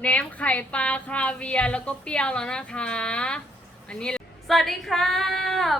แหนมไข่ปลาคาเวียร์แล้วก็เปรี้ยวแล้วนะคะ อันนี้ สวัสดีค่ะ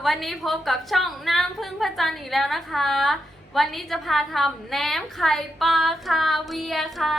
วันนี้พบกับช่องน้ำพึ่งพระจันทร์อีกแล้วนะคะ วันนี้จะพาทำแหนมไข่ปลาคาเวียร์ค่ะ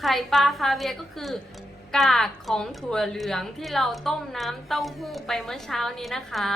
ไข่ปลาคาเวียร์ก็คือกากของถั่วเหลืองที่เราต้มน้ำเต้าหู้ไปเมื่อเช้านี้นะคะ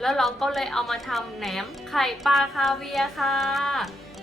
แล้วเราก็เลยเอามาทำแหนมไข่ปลาคาเวียร์ค่ะ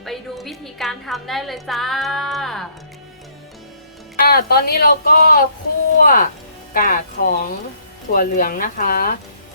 ไปดูวิธีการทำได้เลยจ้า อ่าตอนนี้เราก็คั่วกากของถั่วเหลืองนะคะ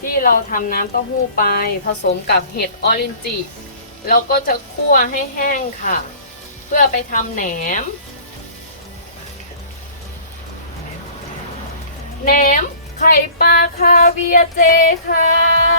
ที่เราทำน้ำเต้าหู้ไปผสมกับเห็ดออรินจิแล้วก็จะคั่วให้แห้งค่ะ เพื่อไปทำแหนม แหนมไข่ปลาคาเวียเจค่ะ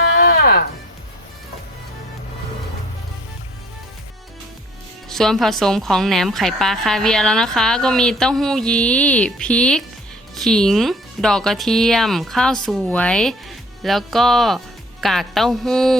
ส่วนผสมของแหนมไข่ปลาคาเวียร์แล้วนะคะ ก็มีเต้าหู้ยี้พริก ขิง ดอกกระเทียม ข้าวสวย แล้วก็กากเต้าหู้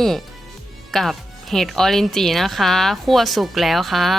กับเห็ดออรินจินะคะคั่วสุกแล้วค่ะ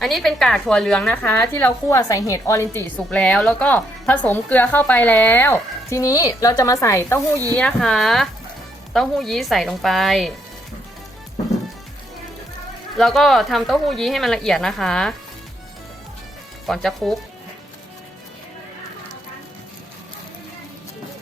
อันนี้เป็นกากถั่วเหลืองนะคะ ที่เราคั่วใส่เห็ดออรินจิสุกแล้ว แล้วก็ผสมเกลือเข้าไปแล้ว ทีนี้เราจะมาใส่เต้าหู้ยี้นะคะ เต้าหู้ยี้ใส่ลงไป แล้วก็ทำเต้าหู้ยี้ให้มันละเอียดนะคะ ก่อนจะคลุก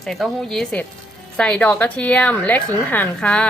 ใส่เต้าหู้ยี้เสร็จ ใส่ดอกกระเทียมและขิงหั่นค่ะ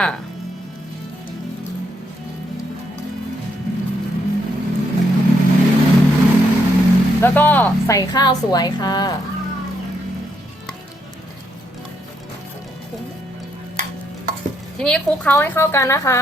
แล้วก็ใส่ข้าวสวยค่ะ ทีนี้คลุกเคล้าให้เข้ากันนะคะ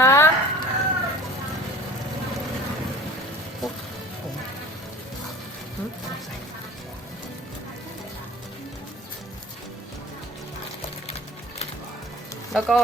แล้วก็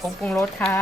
ผงปรุงรสค่ะ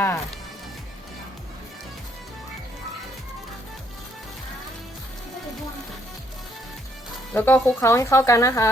แล้วก็คลุกเคล้าให้เข้ากันนะคะ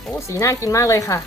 โอ้ สีน่ากินมากเลยค่ะ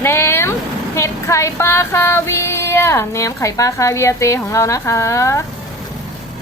แหนมเห็ดไข่ปลาคาเวียแหนมไข่ปลาคาเวียเจของเรานะคะ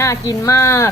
น่ากินมาก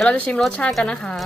ดี๋ยวเราจะชิมรสชาติกันนะคะ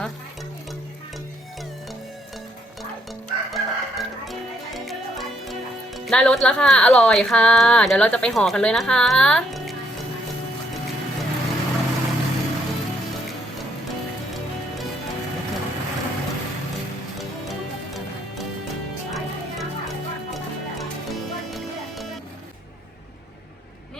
ได้รสแล้วค่ะ อร่อยค่ะ เดี๋ยวเราจะไปห่อกันเลยนะคะ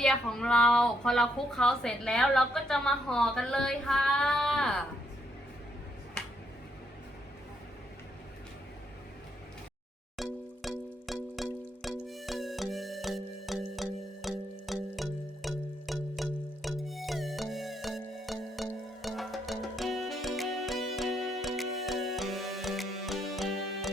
เวียของเรา พอเราคลุกเขาเสร็จแล้วเราก็จะมาห่อกันเลยค่ะ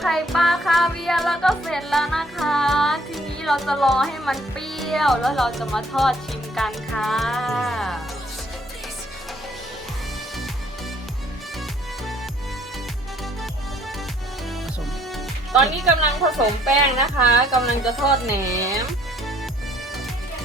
ไข่ปลาคาเวียร์แล้วก็เสร็จแล้วนะคะ ทีนี้เราจะรอให้มันเปรี้ยว แล้วเราจะมาทอดชิมกันค่ะตอนนี้กำลังผสมแป้งนะคะกำลังจะทอดแหนม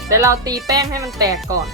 เดี๋ยวเราตีแป้งให้มันแตกก่อน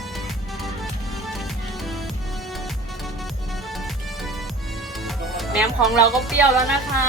แหนมของเราก็เปรี้ยวแล้วนะคะ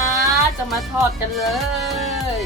จะมาทอดกันเลย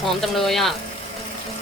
หอมจังเลยอะ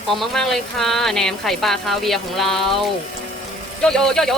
หอมมาก ๆ เลยค่ะ แหนมไข่ปลาคาเวียของเรา โยโยโยโย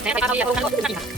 แหนมไข่ปลาคาเวียของเรา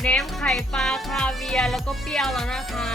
แหนมไข่ปลาคาเวียแล้วก็เปรี้ยวแล้วนะคะ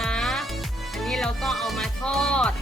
อันนี้เราก็เอามาทอด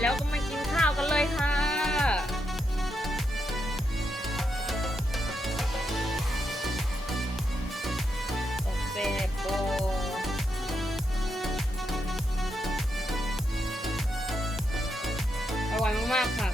แล้วก็มากินข้าวกันเลยค่ะอเคโบอร่อยมากๆค่ะ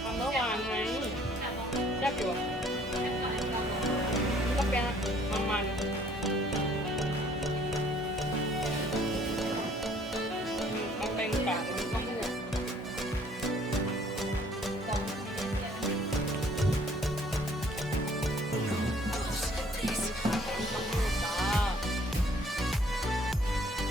ทำเมื่อวานไงแซ่บอยู่ก็เป็นมันมัน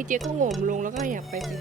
ไอเจ๊ก็โงมลงแล้วก็ขยับไปสิ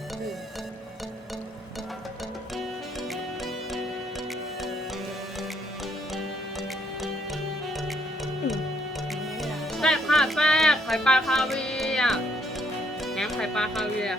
แซ่บค่ะแซ่บไข่ปลาคาเวียร์แหนมไข่ปลาคาเวียร์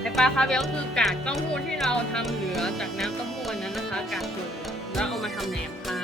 ไข่ปลาคาเวียร์ก็คือกากเต้าหู้ที่เราทำเหลือจากน้ำเต้าหู้อันนั้นนะคะ กากส่วนเหลือแล้วเอามาทำแหนมค่ะ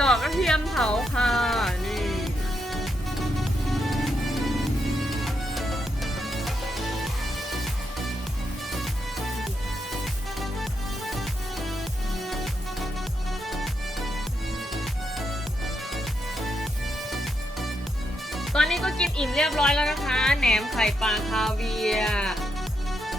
ดอกกระเทียมเผาค่ะนี่ตอนนี้ก็กินอิ่มเรียบร้อยแล้วนะคะ แหนมไข่ปลาคาเวียร์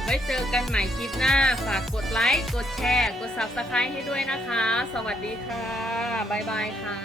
ไว้เจอกันใหม่คลิปหน้า ฝากกดไลค์ กดแชร์ กด subscribe ให้ด้วยนะคะ สวัสดีค่ะ บ๊ายบายค่ะ